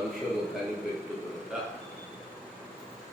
అంశము కని పెట్టుకుంట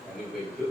కని పెట్టు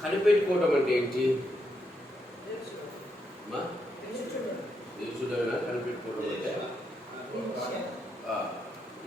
కనిపెట్టుకోవడం అంటే ఏంటి? తెలుసుడైనా కనిపెట్టుకోవడం అంటే?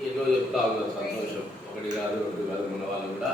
ఎన్నో చెప్తా ఉన్నారు సంతోషం. ఒకటి కాదు రెండు కాదు మన వాళ్ళు కూడా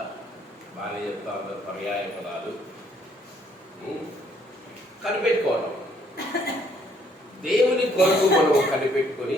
బాగానే చెప్తా ఉన్నారు పర్యాయ పదాలు. ఉం. కనిపెట్టుకోవడం దేవుని కొరకు మనం కనిపెట్టుకొని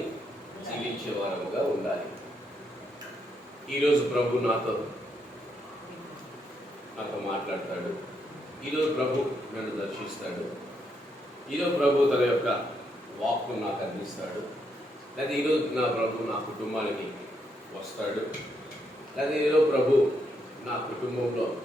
జీవించే వారముగా ఉండాలి. ఈరోజు ప్రభు నాతో నాతో మాట్లాడతాడు. ఈరోజు ప్రభు నన్ను దర్శిస్తాడు. ఈరోజు ప్రభు తన యొక్క వాక్కు నాకు అందిస్తాడు. లేదా ఈరోజు నా ప్రభు నా కుటుంబానికి వస్తాడు. లేదా ఈరోజు ప్రభు నా కుటుంబంలో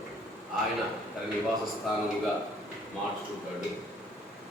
ఆయన తన నివాస స్థానంగా మార్చుకుంటాడు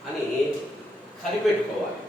అని కనిపెట్టుకోవాలి.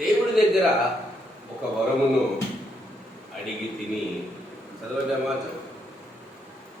దేవుడి దగ్గర ఒక వరమును అడిగి తిని చదవండి మాట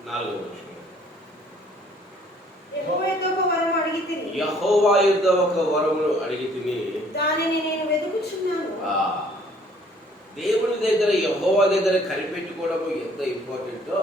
నాలుగో వచ్చిన యెహోవా యుద్ధ ఒక వరమును అడిగి తిని దానిని నేను వెతుకుచున్నాను. దేవుని దగ్గర యహోవా దగ్గర కనిపెట్టుకోవడం ఎంత ఇంపార్టెంటో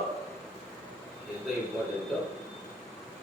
ఎంత ఇంపార్టెంటో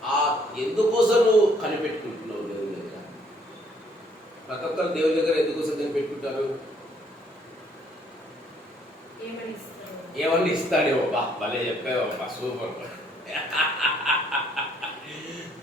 ఆ ఎందుకోసం నువ్వు కనిపెట్టుకుంటున్నావు దగ్గర ప్రతి ఒక్కరు దేవుని దగ్గర ఎందుకోసం కనిపెట్టుకుంటారు ఏమని ఇస్తాడు? ఏమన్నా ఇస్తాడేమో బా భలే చెప్పావో బా సూపర్.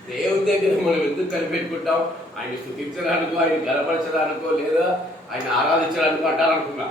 దేవుని దగ్గర మనం ఎందుకు కనిపెట్టుకుంటాం? ఆయన స్థుతించడానికో ఆయన గలపరచడానికో లేదా ఆయన ఆరాధించడానికో అంటారనుకున్నా.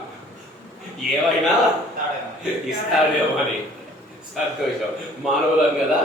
ఏమైనా ఇస్తాడేమో అని. సంతోషం. మానవులం కదా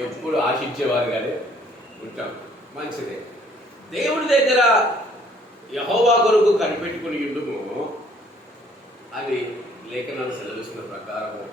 ఎప్పుడు ఆశించేవారుగానే ఉంటాం. మంచిదే. దేవుడి దగ్గర యహోవా కొరకు కనిపెట్టుకుని ఇండుము అని లేఖనాలు సెలవిస్తున్న ప్రకారము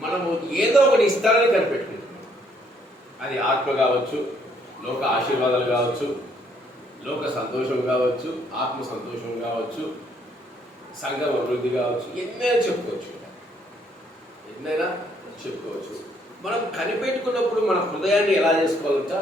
మనము ఏదో ఒకటి ఇస్తారని కనిపెట్టుకుంటున్నాం. అది ఆత్మ కావచ్చు లోక ఆశీర్వాదాలు కావచ్చు లోక సంతోషం కావచ్చు ఆత్మ సంతోషం కావచ్చు సంఘం అభివృద్ధి కావచ్చు ఎన్నైనా చెప్పుకోవచ్చు. ఎన్నైనా చెప్పుకోవచ్చు. మనం కనిపెట్టుకున్నప్పుడు మన హృదయాన్ని ఎలా చేసుకోవాలంట?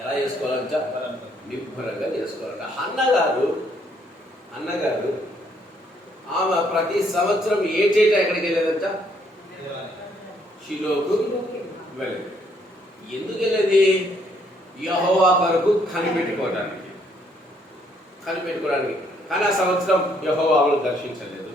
ఎలా చేసుకోవాలంట? నిబ్బరంగా చేసుకోవాలంట. అన్నగారు అన్నగారు ఆమె ప్రతి సంవత్సరం ఏ చేట ఎక్కడికి వెళ్ళేదంట షిలోకు వెళ్ళేది ఎందుకు వెళ్ళేది యహోవా కొరకు కనిపెట్టుకోవడానికి. కనిపెట్టుకోవడానికి. కానీ ఆ సంవత్సరం యహోవా ఆమెను దర్శించలేదు.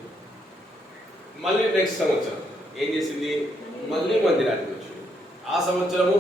మళ్ళీ నెక్స్ట్ సంవత్సరం ఏం చేసింది? మళ్ళీ మందిరానికి వచ్చింది. ఆ సంవత్సరము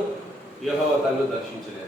యహోవా తను దర్శించలేదు.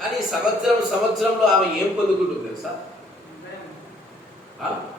కానీ సంవత్సరం సంవత్సరంలో ఆమె ఏం పొందుకుంటుంది తెలుసా? ఆ?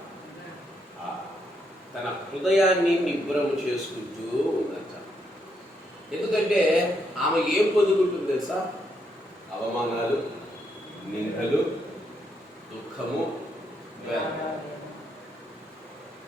తన హృదయాన్ని నిబ్బరము చేసుకుంటూ ఉందంట. ఎందుకంటే ఆమె ఏం పొందుకుంటుంది తెలుసా? అవమానాలు నిందలు దుఃఖము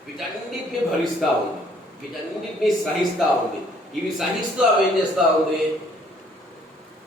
వీటన్నిటిని భరిస్తూ ఉంది. వీటన్నిటిని సహిస్తూ ఉంది. ఇవి సహిస్తూ ఆమె ఏం చేస్తూ ఉంది?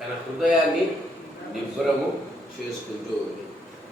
తన హృదయాన్ని నిబ్బరము చేసుకుంటూ ఉంది.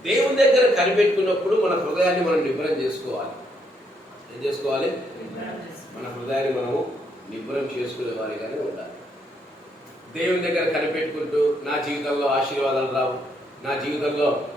దేవుని దగ్గర కనిపెట్టుకున్నప్పుడు మన హృదయాన్ని మనం నిబ్బరం చేసుకోవాలి. ఏం చేసుకోవాలి? మన హృదయాన్ని మనము నిబ్బరం చేసుకునే వారిగానే ఉండాలి. దేవుని దగ్గర కనిపెట్టుకుంటూ నా జీవితంలో ఆశీర్వాదాలు రావు. నా జీవితంలో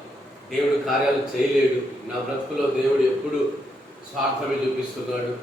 దేవుడు కార్యాలు చేయలేడు. నా బ్రతుకులో దేవుడు ఎప్పుడు స్వార్థమే చూపిస్తున్నాడు.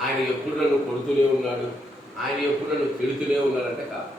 ఆయన ఎప్పుడు నన్ను కొడుతూనే ఉన్నాడు. ఆయన ఎప్పుడు నన్ను తిడుతూనే ఉన్నాడంటే కాదు.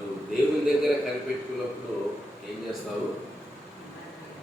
నువ్వు దేవుని దగ్గర కనిపెట్టుకున్నప్పుడు ఏం చేస్తావు?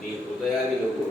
నీ హృదయాన్ని నువ్వు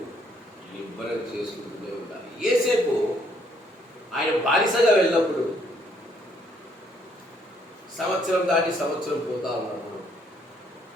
నిబ్బరం చేసుకుంటూనే ఉండాలి. ఏసేపు ఆయన బానిసగా వెళ్ళినప్పుడు సంవత్సరం దాటి సంవత్సరం పోతా ఉన్నాడు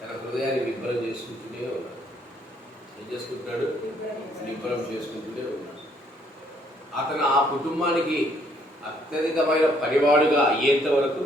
తన హృదయాన్ని నిబ్బరం చేసుకుంటూనే ఉన్నాడు. ఏం చేసుకుంటున్నాడు? నిబ్బరం చేసుకుంటూనే ఉన్నాడు. అతను ఆ కుటుంబానికి అత్యధికమైన పనివాడుగా అయ్యేంత వరకు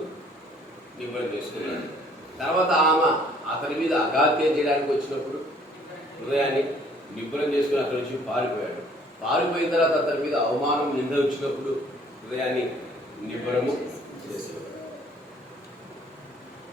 నిబ్బరం చేసుకున్నాడు. తర్వాత ఆమె అతని మీద అగాత్యం చేయడానికి వచ్చినప్పుడు హృదయాన్ని నిబ్బరం చేసుకుని అక్కడి నుంచి పారిపోయాడు. పారిపోయిన తర్వాత అతని మీద అవమానం నింద వచ్చినప్పుడు హృదయాన్ని నిబ్బరము చేసేవాడు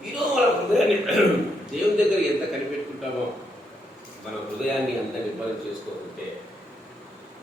ఈరోజు మన హృదయాన్ని దేవుని దగ్గర ఎంత కనిపెట్టుకుంటామో మన హృదయాన్ని అంత నిబ్బరం చేసుకోకుంటే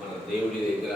మన దేవుడి దగ్గర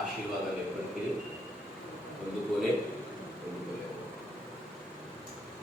ఆశీర్వాదాలు ఎప్పటికీ పొందుకోలే పొందుకోలేము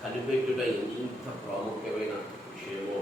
కనిపెట్టుట ఎంత ప్రాముఖ్యమైన విషయమో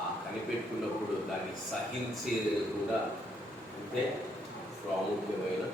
ఆ కనిపెట్టుకున్నప్పుడు దాన్ని సహించేది కూడా అంతే ప్రాముఖ్యమైన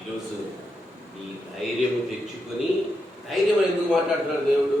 ఈరోజు నీ ధైర్యము తెచ్చుకొని ధైర్యం ఎందుకు మాట్లాడుతున్నాడు దేవుడు.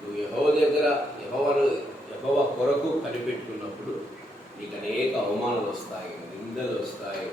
నువ్వు యహో దగ్గర యహోవను యహోవ కొరకు కనిపెట్టుకున్నప్పుడు నీకు అనేక అవమానాలు వస్తాయి నిందలు వస్తాయి.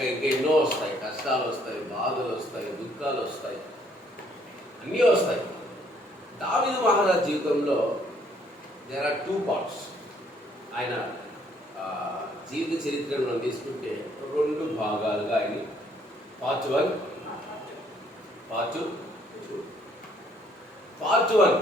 ఇంకా ఇంకెన్నో వస్తాయి కష్టాలు వస్తాయి బాధలు వస్తాయి దుఃఖాలు వస్తాయి. అన్నీ వస్తాయి. దావిదు మహారాజ్ జీవితంలో దేర్ ఆర్ టూ పార్ట్స్ ఆయన జీవిత చరిత్రను మనం తీసుకుంటే రెండు భాగాలుగా ఆయన part one part two part one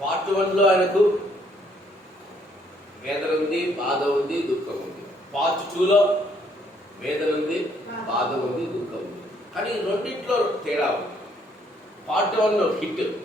part వన్లో ఆయనకు వేదన ఉంది బాధ ఉంది దుఃఖం ఉంది. పార్ట్ టూలో వేదన ఉంది బాధ ఉంది దుఃఖం ఉంది. కానీ రెండింటిలో తేడా ఉంది. Part one hit.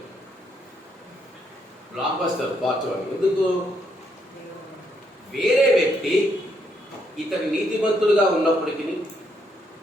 Blockbuster part one. ఎందుకు? వేరే వ్యక్తి ఇతని నీతిమంతుడుగా ఉన్నప్పటికీ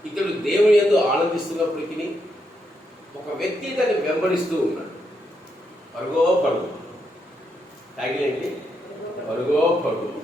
ఇతడు దేవుని ఎందు ఆనందిస్తున్నప్పటికీ ఒక వ్యక్తి ఇతన్ని వెంబడిస్తూ ఉన్నాడు. పరుగో పరుగు. తగిలేండి. పరుగో పరుగు.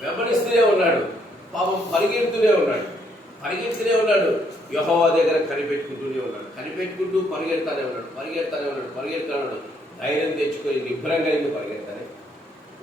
వెంబడిస్తూనే ఉన్నాడు. పాపం పరిగెడుతూనే ఉన్నాడు. పరిగెడుతూనే ఉన్నాడు. యహోవా దగ్గర కనిపెట్టుకుంటూనే ఉన్నాడు. కనిపెట్టుకుంటూ పరిగెడతానే ఉన్నాడు. పరిగెడతానే ఉన్నాడు. పరిగెడతానే ఉన్నాడు. ధైర్యం తెచ్చుకొని నిబ్బరంగా ఇది పరిగెడతానే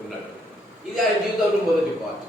ఉన్నాడు. ఇది ఆయన జీవితంలో మొదటి పాత్ర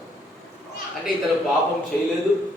అంటే ఇతను పాపం చేయలేదు.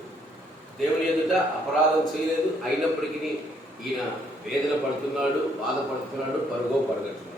దేవుని ఎదుట అపరాధం చేయలేదు. అయినప్పటికీ ఈయన వేదన పడుతున్నాడు బాధపడుతున్నాడు పరుగో పరుగెడుతున్నాడు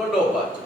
రెండో పాత్ర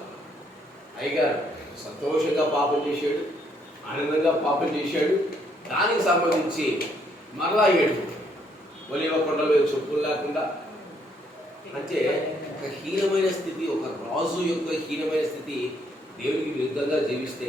అయ్యగారు సంతోషంగా పాపం చేశాడు. ఆనందంగా పాపం చేశాడు. దానికి సంబంధించి మరలా ఏడుపు. ఒలివ కొండల మీద చెప్పులు లేకుండా. అంటే ఒక హీనమైన స్థితి ఒక రాజు యొక్క హీనమైన స్థితి దేవునికి విరుద్ధంగా జీవిస్తే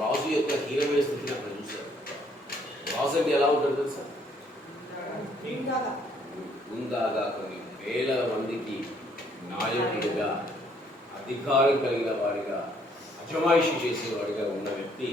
రాజు యొక్క హీనమైన స్థితిని అక్కడ చూశారు. రాజు అంటే ఎలా ఉంటుంది తెలుసా? ముందాగా కొన్ని వేల మందికి నాయకుడిగా అధికారం కలిగిన వాడిగా అజమాయిషి చేసేవాడిగా ఉన్న వ్యక్తి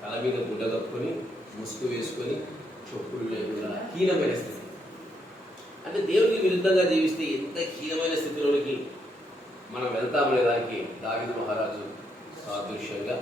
తల మీద గుడ్డ కప్పుకొని ముసుగు వేసుకొని చెప్పులు లేకుండా హీనమైన స్థితి. అంటే దేవునికి విరుద్ధంగా జీవిస్తే ఎంత హీనమైన స్థితిలోనికి మనం వెళ్తామనే దానికి దావిద మహారాజు సాదృశ్యంగా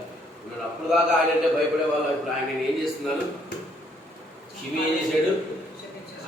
ఉన్నాడు. అప్పుడు దాకా ఆయన అంటే భయపడే వాళ్ళు ఇప్పుడు ఆయన ఏం చేస్తున్నారు శివి ఏం చేశాడు?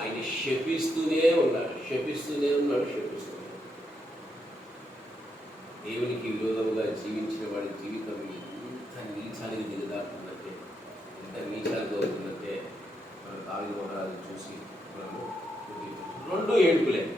ఆయన శపిస్తూనే ఉన్నాడు. శపిస్తూనే ఉన్నాడు శపిస్తూనే దేవునికి విరోధముగా జీవించిన వాడి జీవితం ఎంత నీచానికి దిగదారుతుందంటే ఎంత నీచానికి అవుతుందంటే మన దావి మహారాజు చూసి మనము గుర్తించవచ్చు. రెండు ఏడుపులే.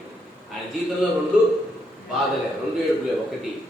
ఆయన జీవితంలో రెండు బాధలే రెండు ఏడుపులే. ఒకటి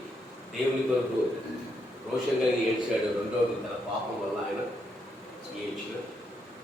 దేవుని కొరకు రోషం కలిగి ఏడ్చాడు. రెండవది తన పాపం వల్ల ఆయన ఏడ్చిన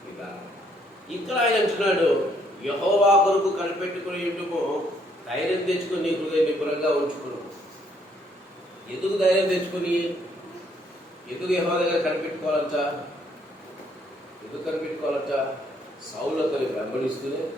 విధానం. ఇక్కడ ఆయన అంటున్నాడు యహోవా కొరకు కనిపెట్టుకుని ఎందుకు ధైర్యం తెచ్చుకొని నీ హృదయం నిపుణంగా ఉంచుకును ఎందుకు ధైర్యం తెచ్చుకొని? ఎందుకు యహో దగ్గర కనిపెట్టుకోవాలంట? ఎందుకు కనిపెట్టుకోవాలంట? సౌలు వెంబడిస్తూనే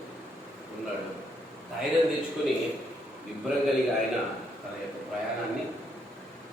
ఉన్నాడు. ధైర్యం తెచ్చుకొని విభ్రం కలిగి ఆయన తన యొక్క ప్రయాణాన్ని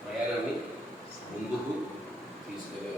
ప్రయాణాన్ని ముందుకు తీసుకునే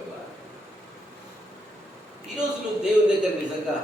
ఈరోజు నువ్వు దేవుని దగ్గర నిజంగా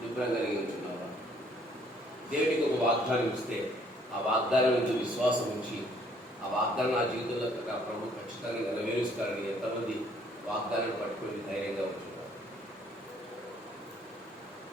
విభ్రం కలిగి ఉంటున్నావా? దేవునికి ఒక వాగ్దానం ఇస్తే ఆ వాగ్దానం నుంచి విశ్వాసం ఉంచి ఆ వాగ్దానం నా జీవితంలో ప్రభు ఖచ్చితంగా నెరవేరుస్తారని ఎంతమంది వాగ్దానం పట్టుకొని ధైర్యంగా ఉంటున్నారు?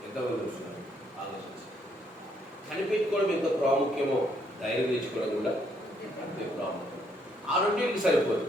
ఎంతమంది ఉంటున్నారు? ఆలోచించి కనిపెట్టుకోవడం ఎంత ప్రాముఖ్యమో ధైర్యం తెచ్చుకోవడం కూడా అంతే ప్రాముఖ్యం. ఆ రెండింటికి సరిపోదు.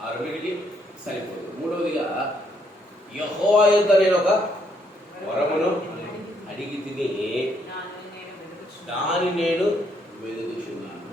ఆ రెండింటికి సరిపోదు. మూడవదిగా యహోవా యొక్క నేను ఒక వరమును అడిగి తిని దాని నేను వెదుగుచున్నాను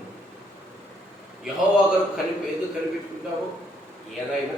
యహోవా గారు కనిపి ఎందుకు కనిపెట్టుకుంటాము ఏదైనా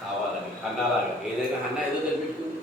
కావాలని హన్నాలాగా. ఏదైనా హన్నా ఏదో కనిపెట్టుకుంది?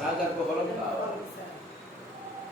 సాగర్భ ఫలం కావాలి.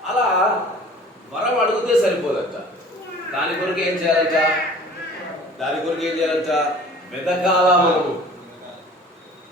అలా వరం అడిగితే సరిపోదట. దాని కొరకు ఏం చేయాలట? దాని కొరకు ఏం చేయాలట? వెతకాల మనము.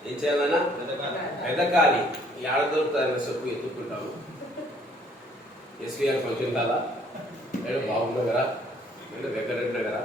ఏం చేయాలన్నా వెతకాలి ఏడ ఆడ చెప్పు ఎత్తుకుంటాము ఎస్వీఆర్ ఫంక్షన్ కాదా? లేదా బాగుండగరా లేదా వెంకటరెడ్డి నగరా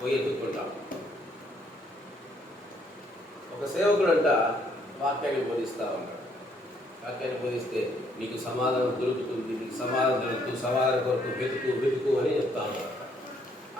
పోయి ఎత్తుకుంటాం ఒక సేవకుడు అంట వాక్యాన్ని బోధిస్తా ఉన్నాడు. వాక్యాన్ని బోధిస్తే నీకు సమాధానం దొరుకుతుంది నీకు సమాధానం దొరుకుతూ సమాధానం కొరకు వెతుకు వెతుకు అని చెప్తా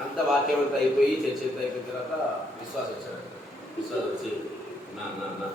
అంత వాక్యం అంతా అయిపోయి చర్చ అంతా అయిపోయిన తర్వాత విశ్వాసం వచ్చాడు విశ్వాసం వచ్చి నా నా నా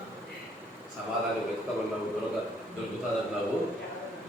సమాధానం వెతకమన్నావు దొరక దొరుకుతుందన్నావు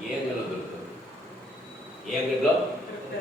ఏ అంగడిలో దొరుకుతుంది? ఏ అంగడిలో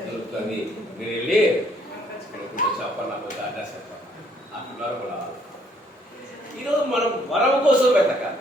దొరుకుతుంది? నేను వెళ్ళి అనుకుంటే కొంచెం నాకు చెప్పాలి. అంటున్నారు కూడా ఈరోజు మనం వరం కోసం వెతకాలి.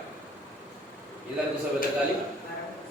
ఇలా కోసం వెతకాలి.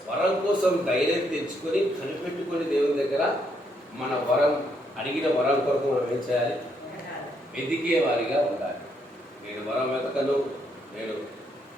వరం కోసం ధైర్యం తెచ్చుకొని కనిపెట్టుకొని దేవుని దగ్గర మన వరం అడిగిన వరం కొరకు మనం ఏం చేయాలి? వెతికే వారిగా ఉండాలి. నేను వరం వెతకను నేను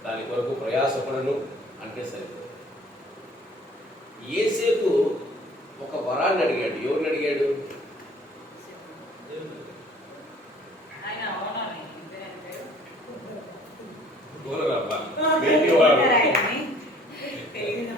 దాని కొరకు ప్రయాసపడను అంటే సరిపోదు. ఏసేపు ఒక వరాన్ని అడిగాడు. ఎవరిని అడిగాడు? ఆయన అవునండి ఇంతనే పేరు గోరరబ్బ. వెండివాడు. ఆయన్ని తెలియదు.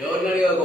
ఎవరిని అడిగాడు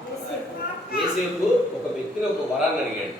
ఒక వరాన్ని అడిగాడు ఏసేపు ఒక వ్యక్తిని ఒక వరాన్ని అడిగాడు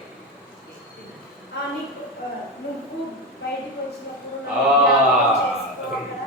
ఆ, నీకు, ఆ, నువ్వు బయటికి వచ్చినప్పుడు ఆ. జ్ఞాపకం చేసుకో అక్కడ.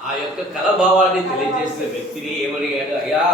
ఆ యొక్క కలభావాన్ని తెలియజేసిన వ్యక్తిని ఏమడిగాడు అయ్యా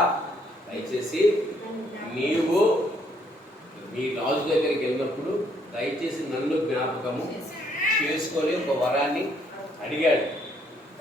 దయచేసి నీవు మీ రాజు దగ్గరికి వెళ్ళినప్పుడు దయచేసి నన్ను జ్ఞాపకము చేసుకొని ఒక వరాన్ని అడిగాడు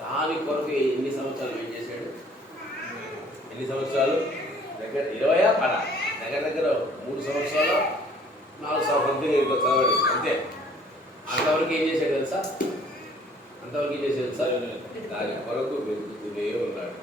దాని కొరకు ఎన్ని సంవత్సరాలు ఏం చేశాడు ఎన్ని సంవత్సరాలు దగ్గర ఇరవయా పద దగ్గర దగ్గర మూడు సంవత్సరాలు నాలుగు సంవత్సరాలు చదవండి అంతే అంతవరకు ఏం చేశాడు తెలుసా అంతవరకు చేసేది? చేశాడు దాని కొరకు వెతుకుతూనే ఉన్నాడు.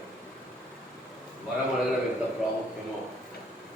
వరం అడగడం ఎంత ప్రాముఖ్యమో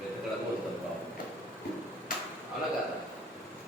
వెతకడం అంత ప్రాముఖ్యం. అవునా కదా?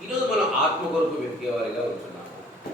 ఈరోజు మనం ఆత్మ కొరకు వెతికేవారిగా ఉంటున్నాము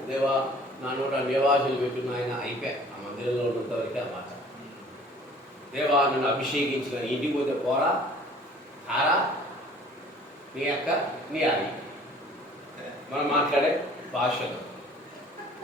దేవా నా నోట నివాసులు పెట్టున్న ఆయన అయిపోయా. ఆ మందిరంలో ఉన్నంతవరకే ఆ మాట. దేవా నన్ను అభిషేకించిన ఇంటికి పోతే పోరా? హారా? నీ అక్క? నీ అది మనం మాట్లాడే భాషలు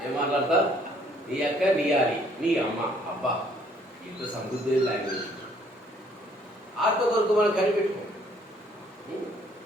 ఏం మాట్లాడతా? నీ అక్క నీ ఆలి నీ అమ్మ. అబ్బా ఇంత సమృద్ధి లాంగ్వేజ్ ఆత్మ కొరకు మనం కనిపెట్టుకో.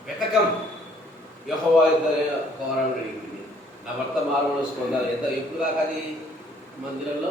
వెతకం. యహోవా ఇద్దరు గౌరవం అడిగింది. నా భర్త మారవలసి పొందాలి ఎంత? ఎప్పుడు దాకా అది మందిరంలో?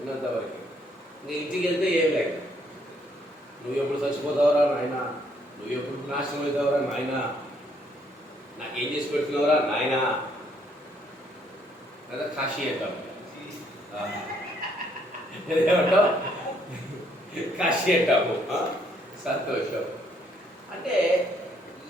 ఉన్నంత వరకు. ఇంకా ఇంటికి వెళ్తే ఏం లేక నువ్వు ఎప్పుడు చచ్చిపోతావురా నాయన? నువ్వు ఎప్పుడు నాశనం అవుతావురా నాయన? నాకేం చేసి పెడుతున్నావురా నాయనా? కదా కాశీ అంటాం. ఆ. ఏమంటావు? కాశీ అంటాము? సంతోషం. అంటే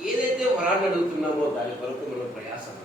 ఏదైతే వరాన్ని అడుగుతున్నామో దాని కొరకు మనం ప్రయాసం.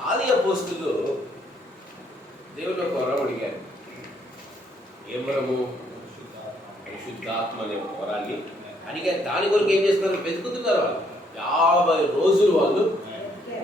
ఆది అపోస్తులు దేవుని ఒక వరం అడిగారు ఏం వరము పరిశుద్ధాత్మ అనే వరాన్ని అడిగారు. దాని కొరకు ఏం చేస్తున్నారు? వెతుకుతున్నారు వాళ్ళు. యాభై రోజులు వాళ్ళు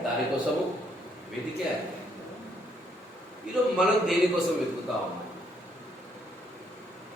దానికోసము వెతికారు. ఈరోజు మనం దేనికోసం వెతుకుతా ఉన్నాం?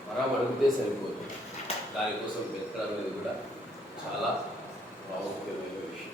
మనం అడిగితే సరిపోదు. దానికోసం వెతకడం అనేది కూడా చాలా ప్రాముఖ్యమైన విషయం.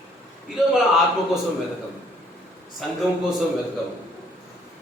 ఈరోజు మన ఆత్మ కోసం వెతకం సంఘం కోసం వెతకము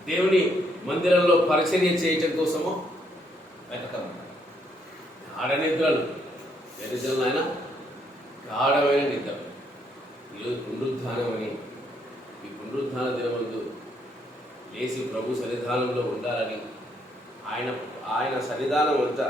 దేవుని మందిరంలో పరిచర్య చేయటం కోసము వెతకము గాఢ నిద్రలు ఏ గాఢమైన నిద్రలు ఈరోజు పునరుద్ధానం అని పునరుద్ధాన దినమందు లేచి ప్రభు సన్నిధానంలో ఉండాలని ఆయన ఆయన సన్నిధానం అంతా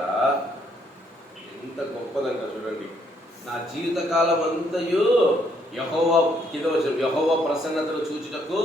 ఎంత గొప్పదంట చూడండి. నా జీవితకాలం అంతయు యహోవ కింద వచ్చిన యహోవ ప్రసన్నతను చూచుటకు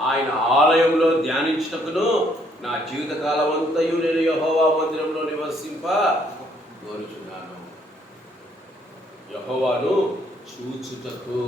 ఆయన ఆలయంలో ధ్యానించుటకును నా జీవితకాలం అంతయు నేను యహోవా మందిరంలో నివసింప కోరుచున్నాను. యహోవాను చూచుటకు.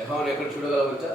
యహోవాను ఎక్కడ చూడగలవచ్చా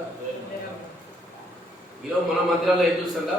ఈరోజు మన మందిరాల్లో ఏం చూస్తుందా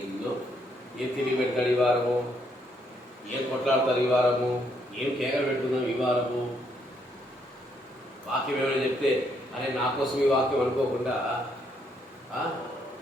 ఎన్నో ఏం తిరిగి పెడతాడు ఈ వారము? ఏం కొట్లాడతారు ఈ వారము? ఏం కేకలు పెట్టుకుందాం ఈ వారము? వాక్యం ఏమైనా చెప్తే అరే నా కోసం ఈ వాక్యం అనుకోకుండా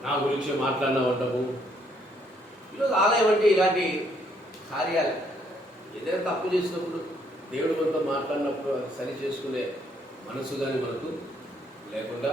నా గురించి మాట్లాడినా ఉండము ఈరోజు ఆలయం అంటే ఇలాంటి కార్యాలు ఏదైనా తప్పు చేసినప్పుడు దేవుడు మనతో మాట్లాడినప్పుడు సరి చేసుకునే మనసు కానీ మనకు లేకుండా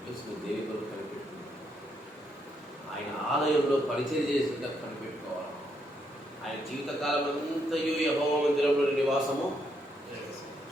ప్లీజ్ కొరకు కనిపెట్టు ఆయన ఆలయంలో పరిచయం చేసినట్టు కనిపెట్టుకోవాలి. ఆయన జీవితకాలం అంతయు యహోవ మందిరంలో నివాసము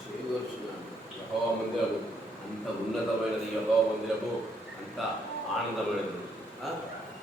చేయవచ్చున్నాను యహోవ మందిరము అంత ఉన్నతమైనది. యహోవ మందిరము అంత ఆనందమైనది.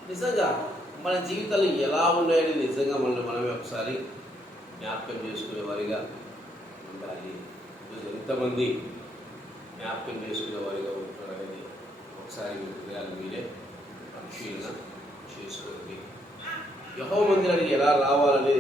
నిజంగా మన జీవితాలు ఎలా ఉన్నాయని నిజంగా మనల్ని మనమే ఒకసారి జ్ఞాపకం చేసుకునే వారిగా ఉండాలి. ఎంతమంది జ్ఞాపకం చేసుకునే వారిగా ఉంటారని ఒకసారి మీ హృదయాలు మీరే. పరిశీలన చేసుకోండి. యహో మందిరానికి ఎలా రావాలని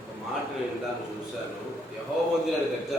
ఒక మాట నేను ఇందాక చూశాను. యహో మందిరానికి గట్ట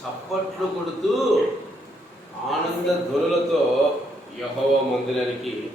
చప్పట్లు కొడుతూ ఆనంద ధ్వనులతో యహోవ మందిరానికి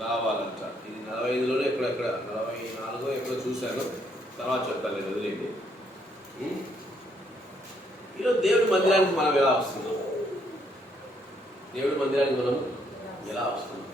రావాలంట ఇది నలభై ఐదులోనే ఎక్కడెక్కడ? నలభై నాలుగో ఎక్కడో చూశాను. తర్వాత చెప్తాను నేను వదిలేండి ఈరోజు దేవుడి మందిరానికి మనం ఎలా వస్తున్నాం? దేవుడి మందిరానికి మనం ఎలా వస్తున్నాం?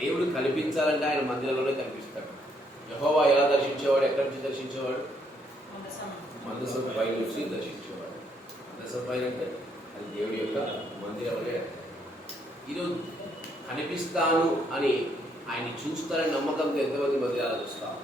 దేవుడు కనిపించాలంటే ఆయన మందిరంలోనే కనిపిస్తాడు. యహోవా ఎలా దర్శించేవాడు? ఎక్కడి నుంచి దర్శించేవాడు? మందసం. మందసం పై నుంచి దర్శించేవాడు. మందసం పైన అంటే అది దేవుడి యొక్క మందిరం అనే ఈరోజు కనిపిస్తాను అని ఆయన్ని చూస్తారని నమ్మకంతో ఎంతమంది మందిరాలకు వస్తాం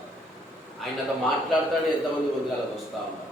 ఆయన నాతో మాట్లాడతాడని ఎంతమంది మందిరాలకు వస్తా ఉన్నారు?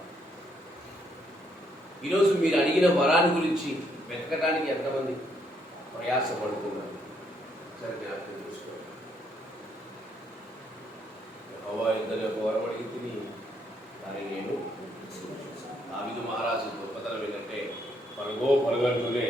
ఈరోజు మీరు అడిగిన వరాన్ని గురించి వెతకడానికి ఎంతమంది ప్రయాసపడుతున్నారు? సరే జ్ఞాపకం చేసుకోండి. యెహోవా ఇద్దరు వరం తిని దాన్ని నేను దావిదు మహారాజు గొప్పతనం ఏంటంటే పరుగో పరుగంటూనే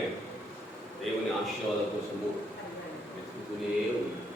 దేవుని ఆశీర్వాదం కోసము వెతుకుతూనే ఉన్నాడు.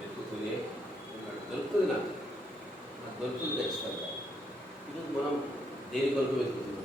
వెతుకుతూనే ఉన్నాడు. దొరుకుతుంది నాకు. నాకు దొరుకుతుంది ఖచ్చితంగా ఈరోజు మనం దేని కొరకు వెతుకుతున్నాం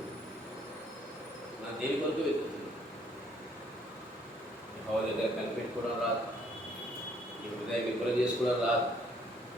నా దేని కొరకు వెతుకుతున్నాం యెహోవా దగ్గర కనిపెట్టుకోవడం రాదు నీ హృదయం విఫలం చేసుకోవడం రాదు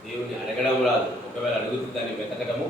దేవుని అడగడం రాదు. ఒకవేళ అడుగుతుంది దాన్ని వెతకడము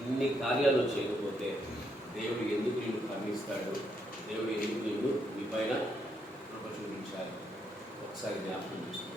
ఇన్ని కార్యాలు చేయకపోతే దేవుడు ఎందుకు నిన్ను కర్ణిస్తాడు దేవుడు ఎందుకు నిన్ను నీ పైన కృప చూపించాలి? ఒకసారి జ్ఞాపకం చేసుకో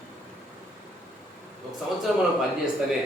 ఒక సంవత్సరం మనం పనిచేస్తేనే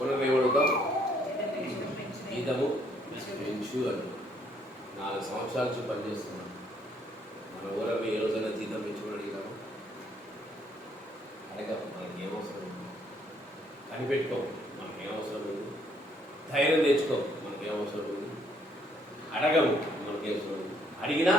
మనం ఏమడుగుతాం. జీతము పెంచు అని నాలుగు సంవత్సరాల నుంచి పనిచేస్తున్నాం మన ఊరలో ఏ రోజైనా జీతం అడిగినాము అడగ మనకి ఏమవసరం? అవసరం ఉంది కనిపెట్టుకో మనకి ఏం అవసరం ఉంది ధైర్యం తెచ్చుకో మనకి ఏమవసరం ఉంది అడగము మనకి అవసరం ఉంది అడిగినా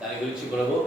దాని గురించి మనము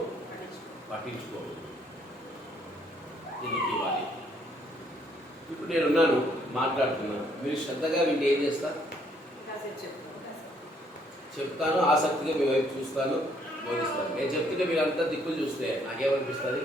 పట్టించుకో ఎందుకు ఇవ్వాలి? ఇప్పుడు నేనున్నాను మాట్లాడుతున్నాను మీరు శ్రద్ధగా వీళ్ళు ఏం చేస్తారు? చెప్తాను ఆసక్తిగా మీ వైపు చూస్తాను బోధిస్తాను. నేను చెప్తుంటే మీరంతా దిక్కులు చూస్తే నాకేమనిపిస్తుంది?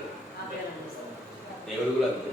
దేవుడు కూడా అంతే.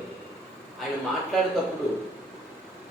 ఆయన మాట్లాడేటప్పుడు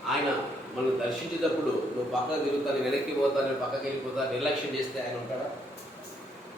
ఆయన మనం దర్శించేటప్పుడు నువ్వు పక్కకు తిరుగుతాను వెనక్కి పోతాను నేను పక్కకి వెళ్ళిపోతా నిర్లక్ష్యం చేస్తే ఆయన ఉంటాడా?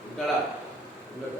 ఉంటాడా? ఉండడు.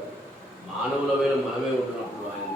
మానవులమైన మనమే ఉంటున్నప్పుడు ఆయన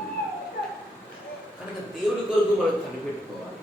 కనుక దేవుడి కొరకు మనం కనిపెట్టుకోవాలి.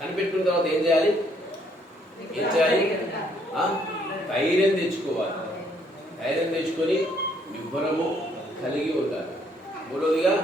కనిపెట్టుకున్న తర్వాత ఏం చేయాలి? ఏం చేయాలి? ధైర్యం తెచ్చుకోవాలి. ధైర్యం తెచ్చుకొని నిబ్బరము కలిగి ఉండాలి. మూడవదిగా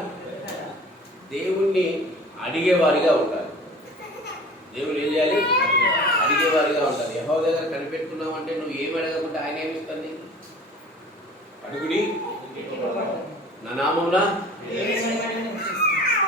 దేవుణ్ణి అడిగేవారిగా ఉండాలి. దేవుడు ఏం చేయాలి? అడిగేవారిగా ఉండాలి. యహో దగ్గర కనిపెట్టుకున్నావు అంటే నువ్వు ఏమి అడగకుంటే ఆయన ఏమి ఇస్తుంది అడుగుడి. నా నామమున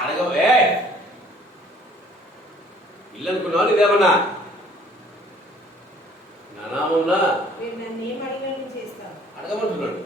అడగ ఏ ఇల్లు అనుకున్నావు ఇదేమన్నా? నా నామమున చేస్తాను అడగమంటున్నాడు.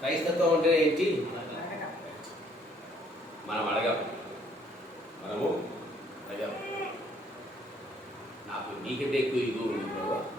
క్రైస్తత్వం అంటే ఏంటి. మనం అడగం. మనము అడగం. నాకు నీకంటే ఎక్కువ ఇగో ఉంది ప్రభు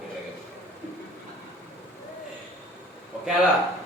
ఒకవేళ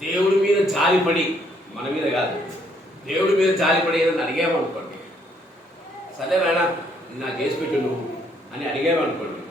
దేవుడి మీద జాలిపడి మన మీద కాదు దేవుడి మీద జాలిపడి ఏదైనా అడిగామనుకోండి సరే నాయనా ఇది నాకు చేసి పెట్టు నువ్వు అని అడిగామనుకోండి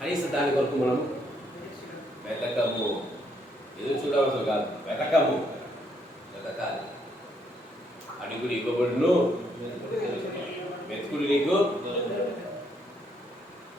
కనీసం దాని కొరకు మనము వెతకము. ఎదురు చూడవలసిన కాదు వెతకము. వెతకాలి. అడుగులు ఇవ్వబడును. వెతుకుడు నీకు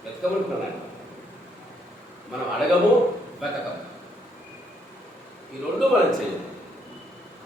వెతకమంటున్నాడు మనం అడగము వెతకము. ఈ రెండు మనం చేయాలి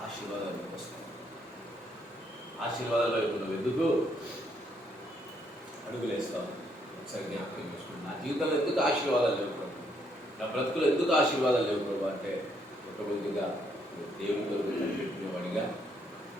ఆశీర్వాదాలు వస్తాం ఆశీర్వాదాలు ఇప్పుడు ఎందుకు అడుగులేస్తాం ఒకసారి జ్ఞాపకం చేసుకుంటాం నా జీవితంలో ఎందుకు ఆశీర్వాదాలు లేవు ప్రభు? నా బ్రతుకులు ఎందుకు ఆశీర్వాదాలు లేవు ప్రభు? అంటే ఒక ముందుగా దేవుడు కొరకు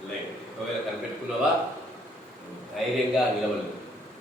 ఒకవేళ కనిపెట్టుకున్నావా? ధైర్యంగా నిలవలేదు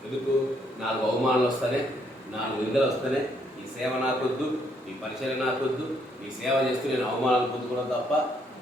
ఎందుకు? నాలుగు అవమానాలు వస్తానే నాలుగు నిందలు వస్తానే. ఈ సేవ నాకొద్దు ఈ పరిచయం నాకొద్దు ఈ సేవ చేస్తూ నేను అవమానాలు పొందుకోవడం తప్ప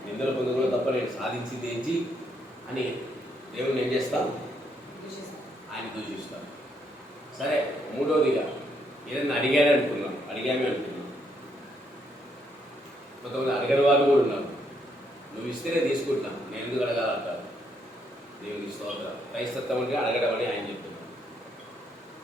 నిందలు పొందుకోవడం తప్ప నేను సాధించింది ఏంటి అని దేవుడిని ఏం చేస్తాం? ఆయన దూషిస్తాం సరే మూడవదిగా ఏదైనా అడిగాడనుకున్నాం అడిగామే అనుకున్నాం. కొంతమంది అడగని వాళ్ళు కూడా ఉన్నారు. ఇస్తేనే తీసుకుంటున్నాను నేను ఎందుకు అడగాలంటారు? దేవుని స్తోత్రం. క్రైస్తత్వం అంటే అడగడం అని ఆయన చెప్తున్నాను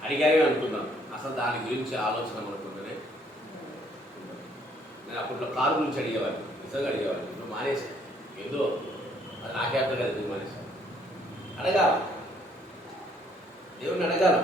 అడిగామే అనుకున్నాను అసలు దాని గురించి ఆలోచన అనుకుంటేనే నేను అప్పట్లో కారు గురించి అడిగేవాడిని. నిజంగా అడిగేవాడిని. ఇప్పుడు మానేశాను ఏదో? అది నాకే అర్థం కదా ఎందుకు మానేశాను అడగాల. దేవుణ్ణి అడగాల.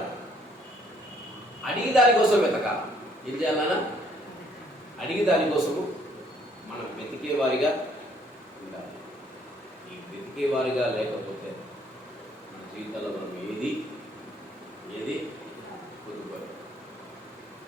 అడిగి దానికోసం వెతకాల ఏం చేయాలన్నా అడిగి దానికోసము మనం వెతికే వారిగా ఉండాలి. ఈ వెతికే వారిగా లేకపోతే మన జీవితంలో మనం ఏది ఏది పొందుకోలేం.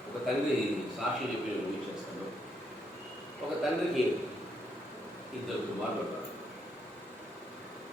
ఒక తండ్రి సాక్షి చెప్పిన నేను ఊహించేస్తాను ఒక తండ్రికి ఇద్దరు కుమారులు ఉంటారు.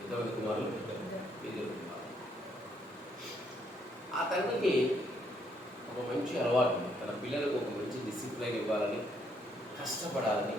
ఇద్దరు కుమారులు? ఇద్దరు కుమారులు. ఆ తండ్రికి ఒక మంచి అలవాటు ఉంది. తన పిల్లలకు ఒక మంచి డిసిప్లైన్ ఇవ్వాలని కష్టపడాలని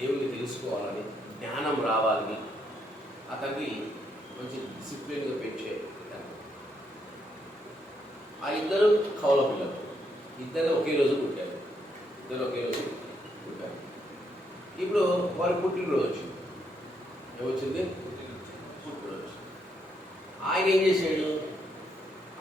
దేవుడిని తెలుసుకోవాలని జ్ఞానం రావాలని తండ్రి మంచి డిసిప్లిన్గా పెంచే. ఆ ఇద్దరు కౌల పిల్లలు. ఇద్దరు ఒకే రోజు పుట్టారు. ఇద్దరు ఒకే రోజు పుట్టారు. ఇప్పుడు వారి పుట్టినరోజు వచ్చింది. ఏమొచ్చింది? పుట్టినరోజు. ఆయన ఏం చేశాడు?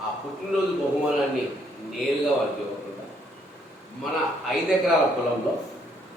ఆ పుట్టినరోజు బహుమానాన్ని నేరుగా వారికి ఇవ్వకుండా మన ఐదు ఎకరాల పొలంలో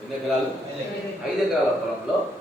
ఎన్ని ఎకరాలు? ఐదు ఎకరాల పొలంలో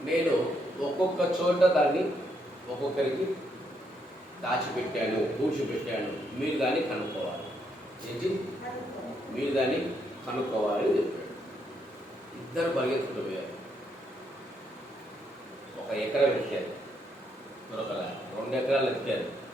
నేను ఒక్కొక్క చోట దాన్ని ఒక్కొక్కరికి దాచిపెట్టాను కూర్చిపెట్టాను. మీరు దాన్ని కనుక్కోవాలి. ఏంటి? మీరు దాన్ని కనుక్కోవాలి అని చెప్పాడు. ఇద్దరు పరిగెత్తుకుంటూ పోయారు ఒక ఎకరం ఎత్తారు దొరకలే. రెండు ఎకరాలు ఎత్తారు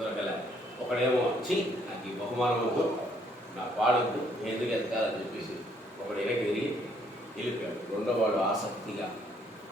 దొరకలే. ఒకడేమో వచ్చి నాకు ఈ బహుమానం వద్దు. నా పాడొద్దు ఎందుకు ఎత్తాలని చెప్పేసి ఒకడు ఎనకెదిరి తిరిగి వెళ్ళిపోయాడు. రెండో వాడు ఆసక్తిగా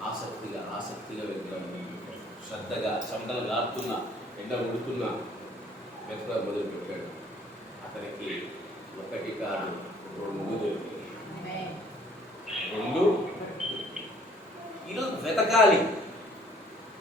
ఆసక్తిగా ఆసక్తిగా వెతకడం శ్రద్ధగా చెమటలు గారుతున్న ఎండ ఉడుతున్న వెతకడం మొదలుపెట్టాడు అతనికి ఒకటి కాదు రెండు దొరికాయి రెండు? ఈరోజు వెతకాలి.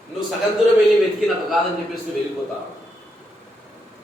నువ్వు సగం దూరం వెళ్ళి వెతికి నాకు కాదని చెప్పేసి నువ్వు వెళ్ళిపోతావు.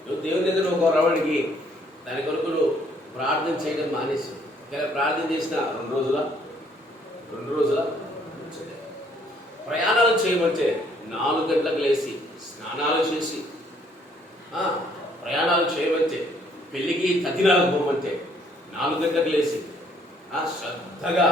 నువ్వు దేవుని దగ్గర ఒక రవడికి దాని కొరకు నువ్వు ప్రార్థన చేయడం మానేసి ఒకవేళ ప్రార్థన చేసిన రెండు రోజుల? రెండు రోజుల? ప్రయాణాలు చేయమంటే నాలుగు గంటలకు లేచి స్నానాలు చేసి ప్రయాణాలు చేయమంటే పెళ్ళికి తదినాలకు పోమంటే నాలుగు గంటలకు లేచి ఆ, శ్రద్ధగా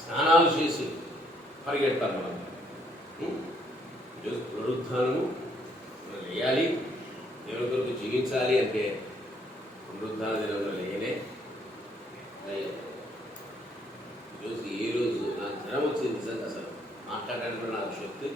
స్నానాలు చేసి పరిగెడతారు మనం. ఉం? ఈరోజు పునరుద్ధానము లేయాలి. దేవుని కొరకు జీవించాలి అంటే పునరుద్ధాన దినంలో లేయలే ఈరోజు ఏ రోజు నా జ్వరం వచ్చింది నిజంగా అసలు? మాట్లాడడానికి కూడా నాకు శక్తి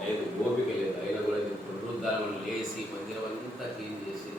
లేదు ఓపిక లేదు. అయినా కూడా నేను పునరుద్ధానం లేసి మందిరం అంతా క్లీన్ చేసి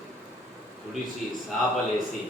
తుడిచి సాపలేసి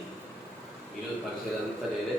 ఈరోజు పరిచయం అంతా నేనే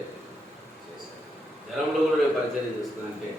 చేశాను. జనంలో కూడా నేను పరిచయం చేస్తున్నా అంటే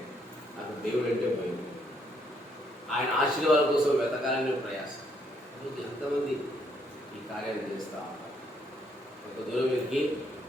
నాకు దేవుడు అంటే భయం. ఆయన ఆశీర్వాదం కోసం వెతకాలనే ప్రయాసం. ఈరోజు ఎంతమంది ఈ కార్యాన్ని చేస్తా ఉంటారు ఒక దూరం వెతికి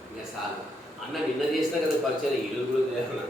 ఇంకా సాగు. అన్న నిన్న చేసినా కదా పరిచయం ఈరోజు కూడా చేయాలన్నా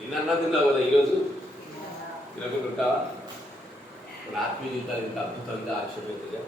నిన్న అన్నా తిన్నావు కదా ఈరోజు. తినకుంటుంటావా మన ఆత్మీయ జీవితాలు ఇంత అద్భుతంగా ఆశ్చర్యంగా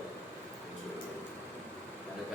కనుక.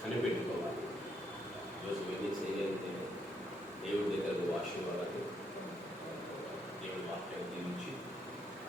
కనిపెట్టుకోవాలి ఈరోజు ఇవన్నీ చేయగలిగితే దేవుడి దగ్గర నువ్వు ఆశీర్వాదాన్ని దేవుడి వాక్యం దీవించి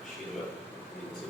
ఆశీర్వాదించు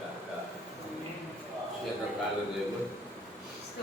గాక క్షేత్ర ప్రార్థన చేయబోతు